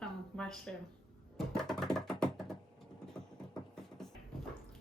Tamam başlayalım.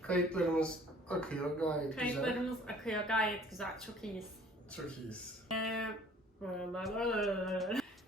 Kayıtlarımız akıyor gayet güzel. Kayıtlarımız akıyor gayet güzel. Çok iyiyiz. Çok iyiyiz. Ee,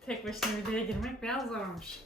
tek başına videoya girmek biraz zormuş.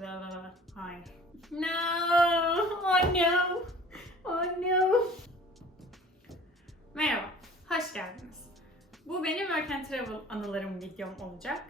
La la la. Hayır. No! Oh no! Oh no! Merhaba, hoş geldiniz. Bu benim Work and Travel anılarım videom olacak.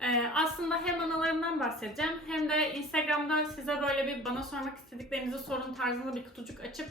Ee, aslında hem anılarımdan bahsedeceğim hem de Instagram'da size böyle bir bana sormak istediklerinizi sorun tarzında bir kutucuk açıp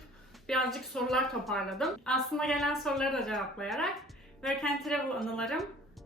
birazcık sorular toparladım. Aslında gelen soruları da cevaplayarak Work and Travel anılarım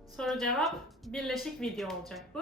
soru cevap birleşik video olacak bu.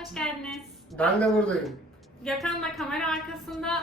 Hoş geldiniz. Ben de buradayım. Gökhan da kamera arkasında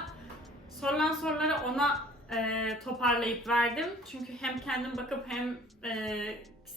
sorulan soruları ona e, toparlayıp verdim. Çünkü hem kendim bakıp hem e,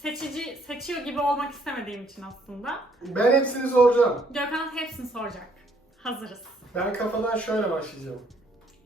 seçici seçiyor gibi olmak istemediğim için aslında. Ben hepsini soracağım. Gökhan hepsini soracak. Hazırız. Ben kafadan şöyle başlayacağım.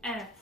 Evet.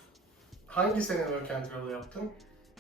Hangi sene Work and Travel yaptın?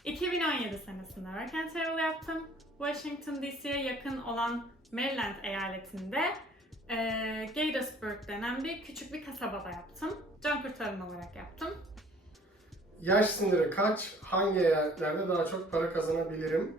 2017 senesinde Work and Travel yaptım. Washington DC'ye yakın olan Maryland eyaletinde e, Gettysburg denen bir küçük bir kasabada yaptım. Can kurtaran olarak yaptım. Yaş sınırı kaç? Hangi eyaletlerde daha çok para kazanabilirim?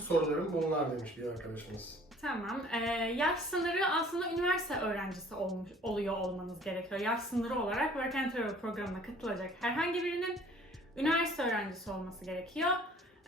Sorularım bunlar demiş bir arkadaşımız. Tamam. Ee, yaş sınırı aslında üniversite öğrencisi olmuş, oluyor olmanız gerekiyor. Yaş sınırı olarak Work and Travel programına katılacak herhangi birinin üniversite öğrencisi olması gerekiyor.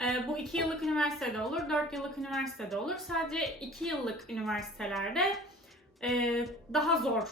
Ee, bu iki yıllık üniversitede olur, dört yıllık üniversitede olur. Sadece iki yıllık üniversitelerde e, daha zor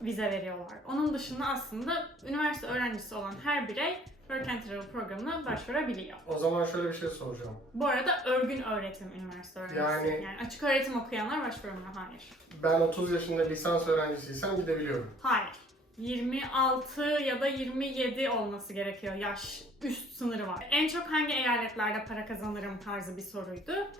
vize veriyorlar. Onun dışında aslında üniversite öğrencisi olan her birey And Travel programına başvurabiliyor. O zaman şöyle bir şey soracağım. Bu arada örgün öğretim üniversite öğrencisi. Yani- Yani, açık öğretim okuyanlar başvuramıyor. Hayır. Ben 30 yaşında lisans öğrencisiysem gidebiliyorum. Hayır. 26 ya da 27 olması gerekiyor yaş üst sınırı var. En çok hangi eyaletlerde para kazanırım tarzı bir soruydu.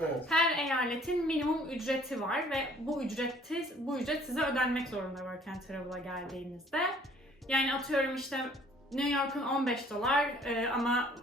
Evet. Her eyaletin minimum ücreti var ve bu ücreti bu ücret size ödenmek zorunda Work and Travel'a geldiğinizde. Yani atıyorum işte New York'un 15 dolar e, ama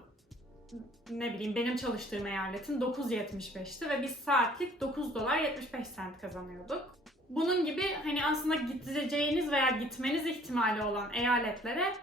ne bileyim benim çalıştığım eyaletin 9.75'ti ve biz saatlik 9 dolar 75 sent kazanıyorduk. Bunun gibi hani aslında gideceğiniz veya gitmeniz ihtimali olan eyaletlere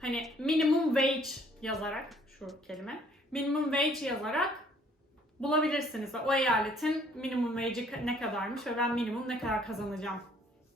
hani minimum wage yazarak şu kelime minimum wage yazarak bulabilirsiniz. O eyaletin minimum wage'i ne kadarmış ve ben minimum ne kadar kazanacağım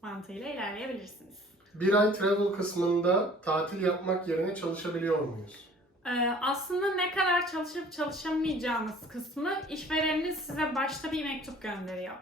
mantığıyla ilerleyebilirsiniz. Bir ay travel kısmında tatil yapmak yerine çalışabiliyor muyuz? Ee, aslında ne kadar çalışıp çalışamayacağınız kısmı işvereniniz size başta bir mektup gönderiyor.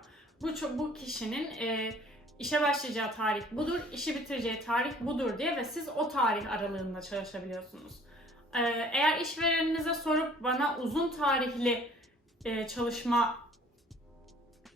Bu bu kişinin e, işe başlayacağı tarih budur, işi bitireceği tarih budur diye ve siz o tarih aralığında çalışabiliyorsunuz. Ee, eğer işvereninize sorup bana uzun tarihli e, çalışma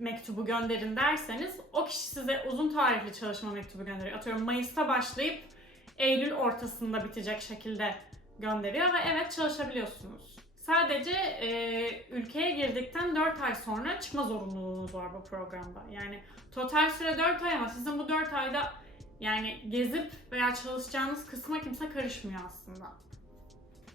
mektubu gönderin derseniz o kişi size uzun tarihli çalışma mektubu gönderiyor. Atıyorum Mayıs'ta başlayıp Eylül ortasında bitecek şekilde gönderiyor ve evet çalışabiliyorsunuz. Sadece e, ülkeye girdikten 4 ay sonra çıkma zorunluluğunuz var bu programda. Yani total süre 4 ay ama sizin bu 4 ayda yani gezip veya çalışacağınız kısma kimse karışmıyor aslında.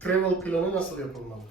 Travel planı nasıl yapılmalı?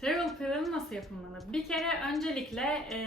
Travel planı nasıl yapılmalı? Bir kere öncelikle e,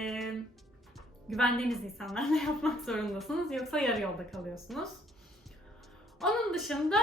güvendiğiniz insanlarla yapmak zorundasınız yoksa yarı yolda kalıyorsunuz. Onun dışında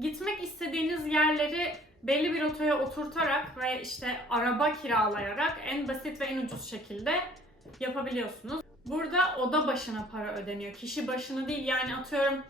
gitmek istediğiniz yerleri belli bir rotaya oturtarak ve işte araba kiralayarak en basit ve en ucuz şekilde yapabiliyorsunuz. Burada oda başına para ödeniyor. Kişi başına değil yani atıyorum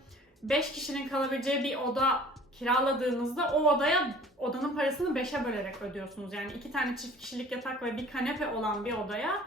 5 kişinin kalabileceği bir oda kiraladığınızda o odaya odanın parasını 5'e bölerek ödüyorsunuz. Yani iki tane çift kişilik yatak ve bir kanepe olan bir odaya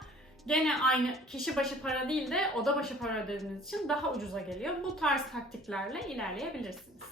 gene aynı kişi başı para değil de oda başı para ödediğiniz için daha ucuza geliyor. Bu tarz taktiklerle ilerleyebilirsiniz.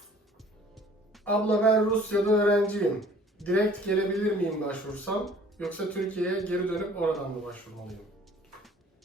Abla ben Rusya'da öğrenciyim. Direkt gelebilir miyim başvursam? Yoksa Türkiye'ye geri dönüp oradan mı başvurmalıyım?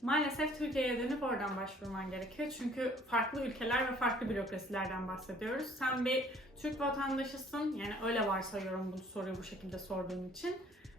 Maalesef Türkiye'ye dönüp oradan başvurman gerekiyor. Çünkü farklı ülkeler ve farklı bürokrasilerden bahsediyoruz. Sen bir Türk vatandaşısın. Yani öyle varsayıyorum bu soruyu bu şekilde sorduğun için.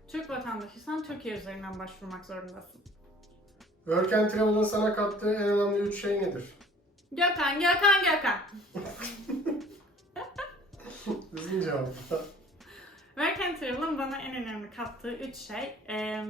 Türk vatandaşıysan Türkiye üzerinden başvurmak zorundasın. Work and Travel'ın sana kattığı en önemli üç şey nedir? Gökhan, Gökhan, Gökhan. Düzgün cevap. Work and Travel'ın bana en önemli kattığı üç şey. e,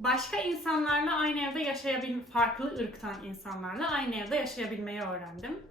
başka insanlarla aynı evde yaşayabilme, farklı ırktan insanlarla aynı evde yaşayabilmeyi öğrendim.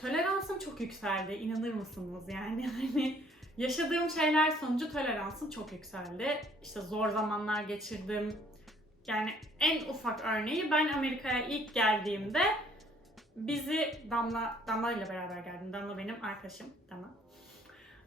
toleransım çok yükseldi. İnanır mısınız yani? Hani yaşadığım şeyler sonucu toleransım çok yükseldi. İşte zor zamanlar geçirdim. Yani en ufak örneği ben Amerika'ya ilk geldiğimde bizi Damla Damla ile beraber geldim. Damla benim arkadaşım. Damla.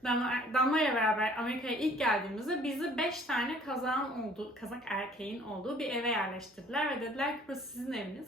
Damla, ile beraber Amerika'ya ilk geldiğimizde bizi 5 tane kazağın olduğu, kazak erkeğin olduğu bir eve yerleştirdiler ve dediler ki burası sizin eviniz.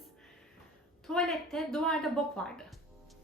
Tuvalette duvarda bok vardı.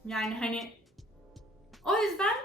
Yani hani o yüzden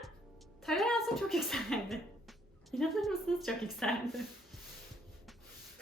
toleransım çok yükseldi. İnanır mısınız çok yükseldi.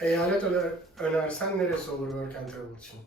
Eyalet öner, önersen neresi olur travel için?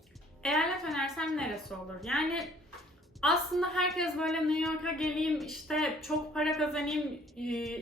Eyalet önersem neresi olur? Yani aslında herkes böyle New York'a geleyim işte çok para kazanayım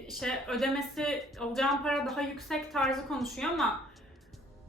işte ödemesi alacağım para daha yüksek tarzı konuşuyor ama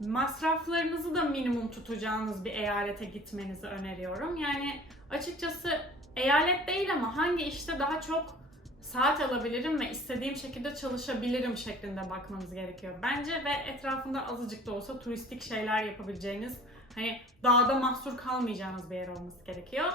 masraflarınızı da minimum tutacağınız bir eyalete gitmenizi öneriyorum. Yani açıkçası eyalet değil ama hangi işte daha çok saat alabilirim ve istediğim şekilde çalışabilirim şeklinde bakmanız gerekiyor. Bence ve etrafında azıcık da olsa turistik şeyler yapabileceğiniz hani dağda mahsur kalmayacağınız bir yer olması gerekiyor.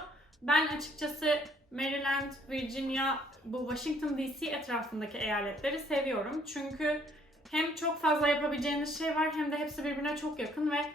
Ben açıkçası Maryland, Virginia, bu Washington DC etrafındaki eyaletleri seviyorum. Çünkü hem çok fazla yapabileceğiniz şey var hem de hepsi birbirine çok yakın ve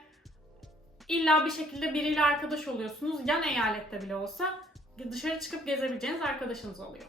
illa bir şekilde biriyle arkadaş oluyorsunuz. Yan eyalette bile olsa dışarı çıkıp gezebileceğiniz arkadaşınız oluyor.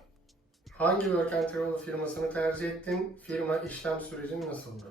Hangi work and travel firmasını tercih ettin? Firma işlem sürecin nasıldı?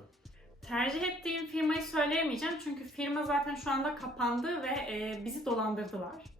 Tercih ettiğim firmayı söyleyemeyeceğim çünkü firma zaten şu anda kapandı ve e, bizi dolandırdılar.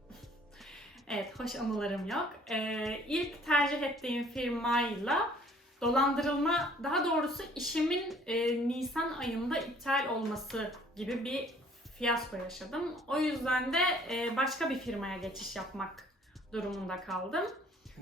Evet, hoş anılarım yok. E, ilk tercih ettiğim firmayla dolandırılma, daha doğrusu işimin e, Nisan ayında iptal olması gibi bir fiyasko yaşadım. O yüzden de e, başka bir firmaya geçiş yapmak durumunda kaldım.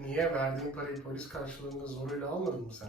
Niye verdiğin parayı polis karşılığında zoruyla almadın mı sen?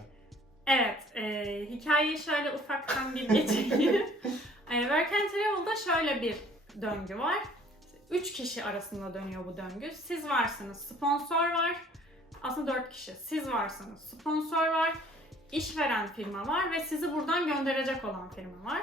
Evet, e, hikayeyi şöyle ufaktan bir geçeyim. e, Work and Travel'da şöyle bir döngü var. Üç kişi arasında dönüyor bu döngü. Siz varsınız, sponsor var. Aslında dört kişi. Siz varsınız, sponsor var. işveren firma var ve sizi buradan gönderecek olan firma var.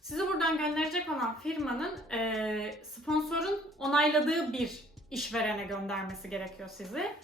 Sizi buradan gönderecek olan firmanın e, sponsorun onayladığı bir işverene göndermesi gerekiyor sizi.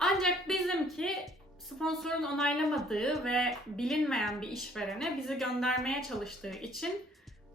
Ancak bizimki sponsorun onaylamadığı ve bilinmeyen bir işverene bizi göndermeye çalıştığı için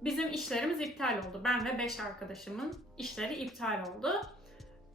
bizim işlerimiz iptal oldu. Ben ve 5 arkadaşımın işleri iptal oldu.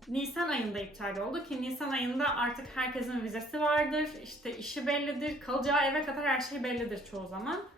Nisan ayında iptal oldu ki Nisan ayında artık herkesin vizesi vardır, işte işi bellidir, kalacağı eve kadar her şey bellidir çoğu zaman.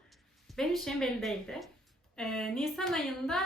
Benim şeyim belli değildi. Ee, Nisan ayında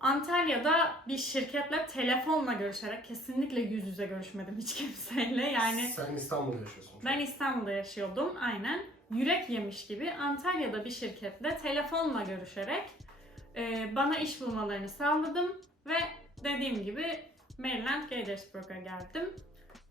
Antalya'da bir şirketle telefonla görüşerek kesinlikle yüz yüze görüşmedim hiç kimseyle yani Sen İstanbul'da yaşıyorsun. ben İstanbul'da yaşıyordum aynen. Yürek yemiş gibi Antalya'da bir şirketle telefonla görüşerek e, bana iş bulmalarını sağladım ve dediğim gibi Maryland Gaithersburg'a geldim.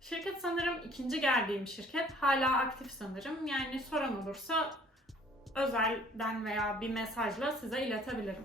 Şirket sanırım ikinci geldiğim şirket. Hala aktif sanırım. Yani soran olursa özelden veya bir mesajla size iletebilirim.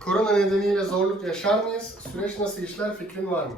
Korona nedeniyle zorluk yaşar mıyız? Süreç nasıl işler fikrin var mı?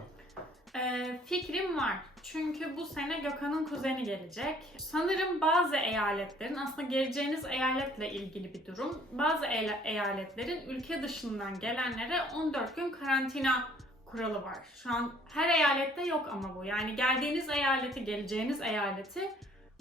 Ee, fikrim var. Çünkü bu sene Gökhan'ın kuzeni gelecek. Sanırım bazı eyaletlerin, aslında geleceğiniz eyaletle ilgili bir durum. Bazı eya- eyaletlerin ülke dışından gelenlere 14 gün karantina kuralı var. Şu an her eyalette yok ama bu. Yani geldiğiniz eyaleti, geleceğiniz eyaleti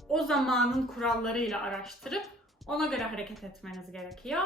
o zamanın kurallarıyla araştırıp ona göre hareket etmeniz gerekiyor.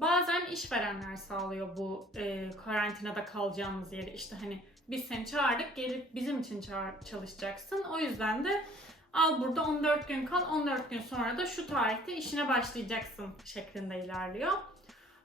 Bazen işverenler sağlıyor bu e, karantinada kalacağınız yeri. İşte hani biz seni çağırdık, gelip bizim için çalışacaksın. O yüzden de al burada 14 gün kal, 14 gün sonra da şu tarihte işine başlayacaksın şeklinde ilerliyor.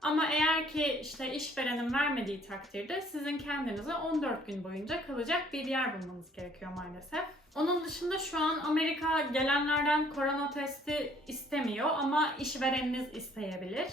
Ama eğer ki işte işverenin vermediği takdirde sizin kendinize 14 gün boyunca kalacak bir yer bulmanız gerekiyor maalesef. Onun dışında şu an Amerika gelenlerden korona testi istemiyor ama işvereniniz isteyebilir.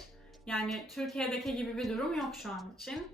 Yani Türkiye'deki gibi bir durum yok şu an için.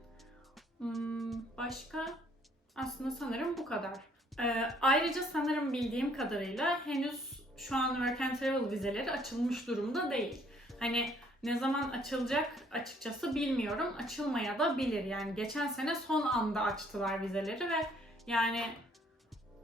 Hmm, başka? Aslında sanırım bu kadar. Ee, ayrıca sanırım bildiğim kadarıyla henüz şu an Work and Travel vizeleri açılmış durumda değil. Hani ne zaman açılacak açıkçası bilmiyorum. Açılmaya da bilir. Yani geçen sene son anda açtılar vizeleri ve yani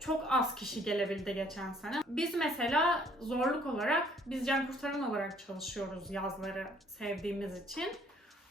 çok az kişi gelebildi geçen sene. Biz mesela zorluk olarak, biz can kurtaran olarak çalışıyoruz yazları sevdiğimiz için.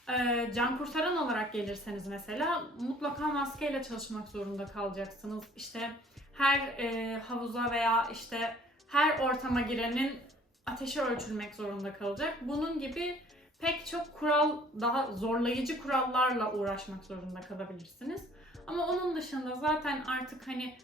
Ee, can kurtaran olarak gelirseniz mesela mutlaka maskeyle çalışmak zorunda kalacaksınız. İşte her e, havuza veya işte her ortama girenin ateşi ölçülmek zorunda kalacak. Bunun gibi pek çok kural, daha zorlayıcı kurallarla uğraşmak zorunda kalabilirsiniz. Ama onun dışında zaten artık hani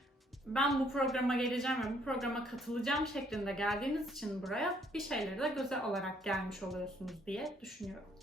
ben bu programa geleceğim ve bu programa katılacağım şeklinde geldiğiniz için buraya bir şeyleri de göze alarak gelmiş oluyorsunuz diye düşünüyorum.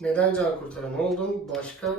Neden can kurtaran oldun? Başka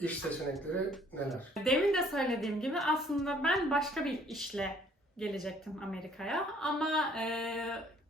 iş seçenekleri neler? Demin de söylediğim gibi aslında ben başka bir işle gelecektim Amerika'ya ama e,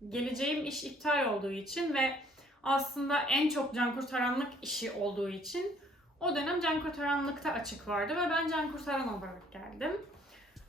geleceğim iş iptal olduğu için ve aslında en çok can kurtaranlık işi olduğu için o dönem can kurtaranlıkta açık vardı ve ben can kurtaran olarak geldim.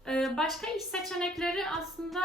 E, başka iş seçenekleri aslında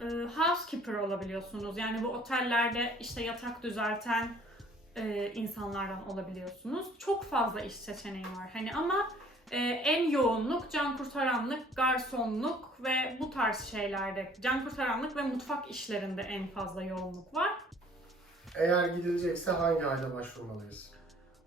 e, housekeeper olabiliyorsunuz. Yani bu otellerde işte yatak düzelten e, insanlardan olabiliyorsunuz. Çok fazla iş seçeneği var. Hani ama e, en yoğunluk can kurtaranlık, garsonluk ve bu tarz şeylerde. Can kurtaranlık ve mutfak işlerinde en fazla yoğunluk var. Eğer gidilecekse hangi ayda başvurmalıyız?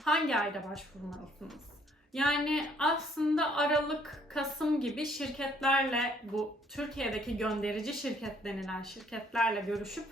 Hangi ayda başvurmalısınız? Yani aslında Aralık, Kasım gibi şirketlerle bu Türkiye'deki gönderici şirket denilen şirketlerle görüşüp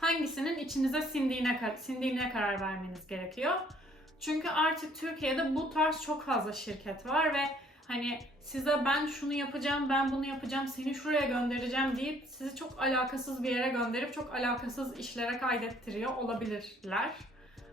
hangisinin içinize sindiğine, sindiğine karar vermeniz gerekiyor. Çünkü artık Türkiye'de bu tarz çok fazla şirket var ve hani size ben şunu yapacağım, ben bunu yapacağım, seni şuraya göndereceğim deyip sizi çok alakasız bir yere gönderip çok alakasız işlere kaydettiriyor olabilirler.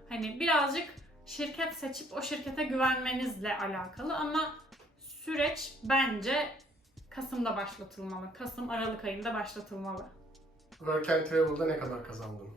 Hani birazcık şirket seçip o şirkete güvenmenizle alakalı ama süreç bence Kasım'da başlatılmalı. Kasım Aralık ayında başlatılmalı. Work and Travel'da ne kadar kazandın?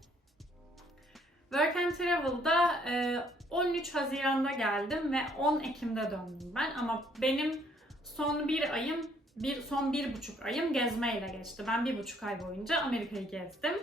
Work and Travel'da e, 13 Haziran'da geldim ve 10 Ekim'de döndüm ben ama benim son bir ayım, bir son bir buçuk ayım gezmeyle geçti. Ben bir buçuk ay boyunca Amerika'yı gezdim.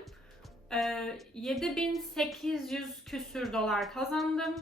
E, 7800 küsür dolar kazandım.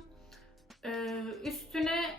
E, üstüne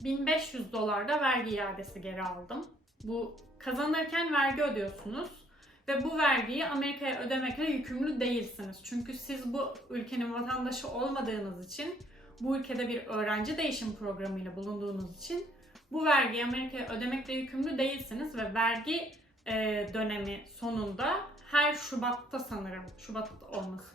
1500 dolar da vergi iadesi geri aldım. Bu kazanırken vergi ödüyorsunuz. Ve bu vergiyi Amerika'ya ödemekle yükümlü değilsiniz. Çünkü siz bu ülkenin vatandaşı olmadığınız için, bu ülkede bir öğrenci değişim programıyla bulunduğunuz için bu vergiyi Amerika'ya ödemekle yükümlü değilsiniz ve vergi e, dönemi sonunda her Şubat'ta sanırım, Şubat olması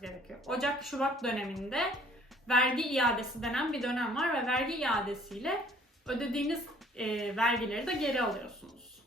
gerekiyor. Ocak-Şubat döneminde vergi iadesi denen bir dönem var ve vergi iadesiyle ödediğiniz e, vergileri de geri alıyorsunuz.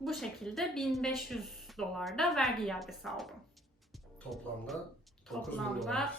Bu şekilde 1500 dolarda vergi iadesi aldım. Toplamda 9000 Toplamda- dolar.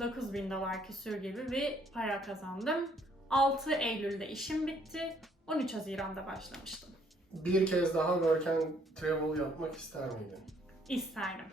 9000 dolar küsür gibi bir para kazandım. 6 Eylül'de işim bitti. 13 Haziran'da başlamıştım. Bir kez daha Work and Travel yapmak ister miydin? İsterdim.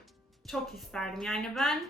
Çok isterdim. Yani ben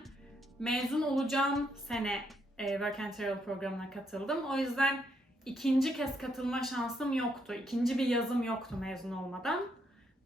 mezun olacağım sene e, Work and Travel programına katıldım. O yüzden ikinci kez katılma şansım yoktu. İkinci bir yazım yoktu mezun olmadan.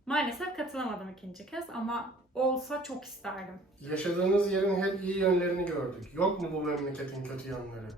Maalesef katılamadım ikinci kez ama olsa çok isterdim. Yaşadığınız yerin hep iyi yönlerini gördük. Yok mu bu memleketin kötü yanları?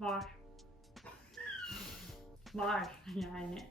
Var. Var yani.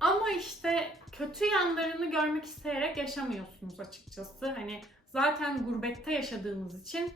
Ama işte kötü yanlarını görmek isteyerek yaşamıyorsunuz açıkçası. Hani zaten gurbette yaşadığınız için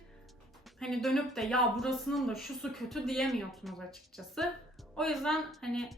hani dönüp de ya burasının da şusu kötü diyemiyorsunuz açıkçası. O yüzden hani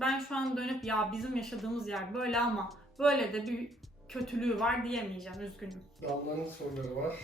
ben şu an dönüp ya bizim yaşadığımız yer böyle ama böyle de bir kötülüğü var diyemeyeceğim üzgünüm. Damla'nın soruları var.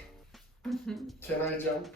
Can I jump?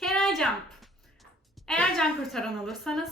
Can I jump? Eğer can kurtaran olursanız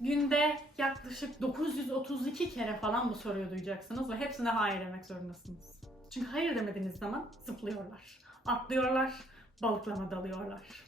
günde yaklaşık 932 kere falan bu soruyu duyacaksınız ve hepsine hayır demek zorundasınız. Çünkü hayır demediğiniz zaman zıplıyorlar, atlıyorlar, balıklama dalıyorlar.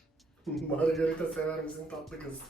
Margarita sever misin tatlı kız?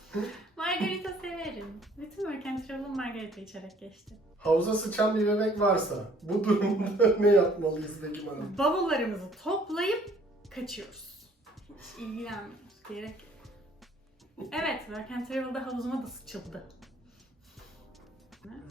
Margarita severim. Bütün Work and Travel'ım Margarita içerek geçti. Havuza sıçan bir bebek varsa bu durumda ne yapmalıyız Begüm Hanım? Bavullarımızı toplayıp kaçıyoruz. Hiç ilgilenmiyoruz. Gerek yok. Evet, Work and Travel'da havuzuma da sıçıldı.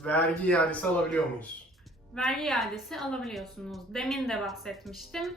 Vergi iadesi alabiliyor muyuz? Vergi iadesi alabiliyorsunuz. Demin de bahsetmiştim.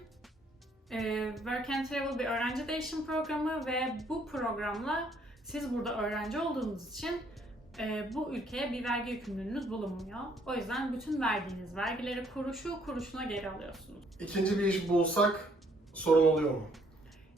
Ee, Work and Travel bir öğrenci değişim programı ve bu programla siz burada öğrenci olduğunuz için e, bu ülkeye bir vergi yükümlülüğünüz bulunmuyor. O yüzden bütün verdiğiniz vergileri kuruşu kuruşuna geri alıyorsunuz. İkinci bir iş bulsak sorun oluyor mu?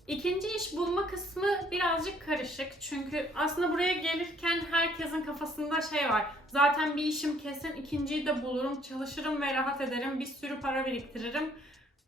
İkinci iş bulma kısmı birazcık karışık. Çünkü aslında buraya gelirken herkesin kafasında şey var. Zaten bir işim kesin, ikinciyi de bulurum, çalışırım ve rahat ederim, bir sürü para biriktiririm,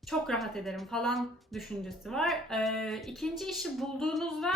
çok rahat ederim falan düşüncesi var. Ee, ikinci işi bulduğunuzda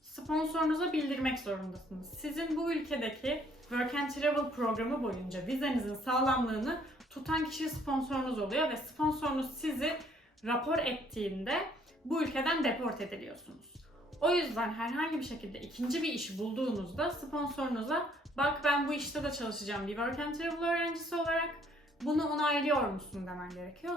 sponsorunuza bildirmek zorundasınız. Sizin bu ülkedeki Work and Travel programı boyunca vizenizin sağlamlığını tutan kişi sponsorunuz oluyor ve sponsorunuz sizi rapor ettiğinde bu ülkeden deport ediliyorsunuz. O yüzden herhangi bir şekilde ikinci bir iş bulduğunuzda sponsorunuza bak ben bu işte de çalışacağım bir Work and Travel öğrencisi olarak bunu onaylıyor musun demen gerekiyor.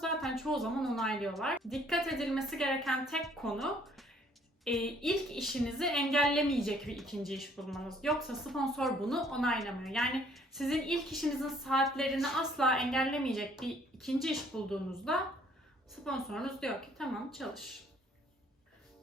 Zaten çoğu zaman onaylıyorlar. Dikkat edilmesi gereken tek konu e, ilk işinizi engellemeyecek bir ikinci iş bulmanız. Yoksa sponsor bunu onaylamıyor. Yani sizin ilk işinizin saatlerini asla engellemeyecek bir ikinci iş bulduğunuzda sponsorunuz diyor ki tamam çalış.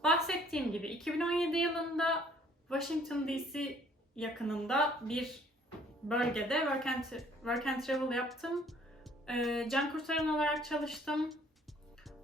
Bahsettiğim gibi 2017 yılında Washington DC yakınında bir bölgede work and, work and travel yaptım. Ee, can kurtaran olarak çalıştım.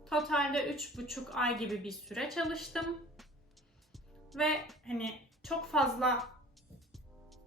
Totalde 3,5 ay gibi bir süre çalıştım. Ve hani çok fazla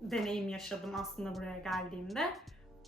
deneyim yaşadım aslında buraya geldiğimde.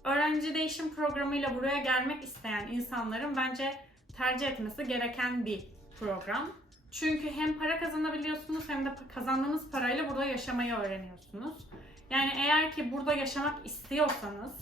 Öğrenci değişim programıyla buraya gelmek isteyen insanların bence tercih etmesi gereken bir program. Çünkü hem para kazanabiliyorsunuz hem de kazandığınız parayla burada yaşamayı öğreniyorsunuz. Yani eğer ki burada yaşamak istiyorsanız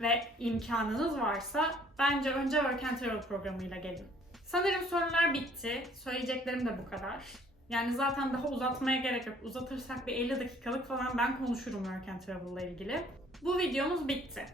ve imkanınız varsa bence önce Work and Travel programıyla gelin. Sanırım sorular bitti. Söyleyeceklerim de bu kadar. Yani zaten daha uzatmaya gerek yok. Uzatırsak bir 50 dakikalık falan ben konuşurum Work and Travel ile ilgili. Bu videomuz bitti.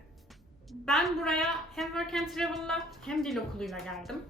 Ben buraya hem Work and Travel'la hem dil okuluyla geldim.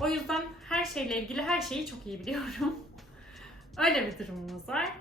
O yüzden her şeyle ilgili her şeyi çok iyi biliyorum. Öyle bir durumumuz var.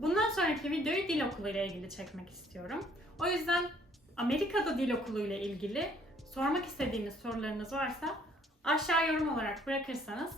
Bundan sonraki videoyu dil okulu ile ilgili çekmek istiyorum. O yüzden Amerika'da dil okulu ile ilgili sormak istediğiniz sorularınız varsa aşağı yorum olarak bırakırsanız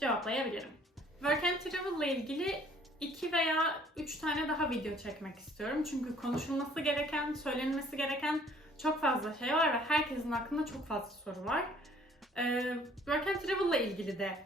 cevaplayabilirim. Work and Travel ile ilgili 2 veya 3 tane daha video çekmek istiyorum. Çünkü konuşulması gereken, söylenmesi gereken çok fazla şey var ve herkesin aklında çok fazla soru var. Ee, Work and Travel ile ilgili de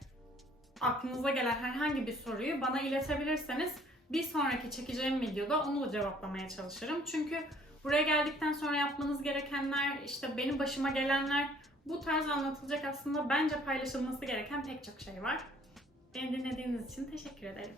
aklınıza gelen herhangi bir soruyu bana iletebilirseniz bir sonraki çekeceğim videoda onu cevaplamaya çalışırım. Çünkü buraya geldikten sonra yapmanız gerekenler, işte benim başıma gelenler bu tarz anlatılacak aslında bence paylaşılması gereken pek çok şey var. Beni dinlediğiniz için teşekkür ederim.